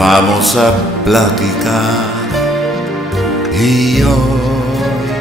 vamos a platicar y hoy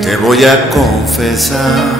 te voy a confesar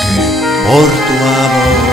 que por tu amor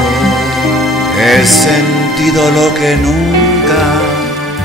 he sentido lo que nunca,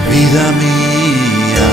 vida mía.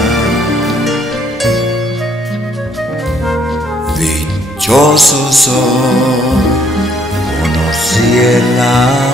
Dichoso soy, conocí el amor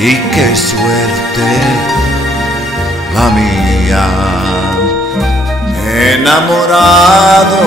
y qué suerte la mía. Enamorado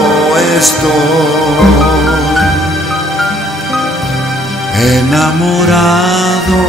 estoy, enamorado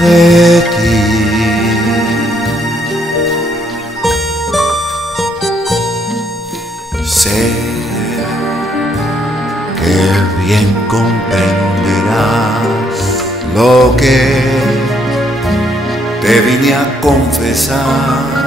de ti. Sé que bien comprenderás lo que te vine a confesar.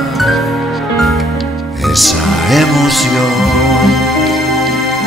Esa emoción,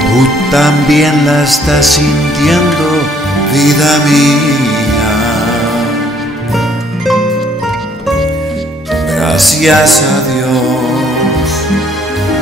tú también la estás sintiendo, vida mía. Gracias a Dios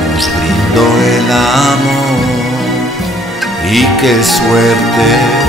nos brindó el amor y qué suerte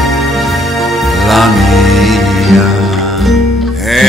mía.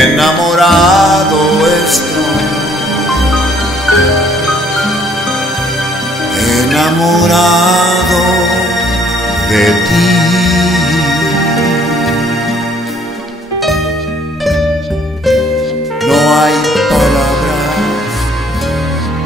Enamorado estoy, enamorado de ti. No hay palabras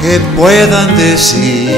que puedan decir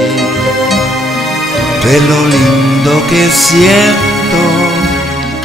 de lo lindo que siento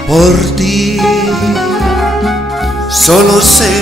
por ti. Solo sé,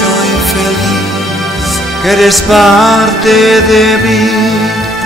soy feliz, que eres parte de mí.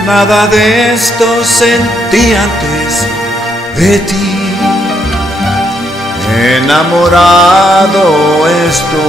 Nada de esto sentí antes de ti. Enamorado estoy,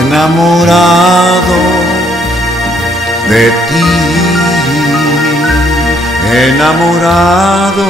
enamorado de ti, enamorado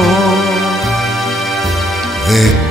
de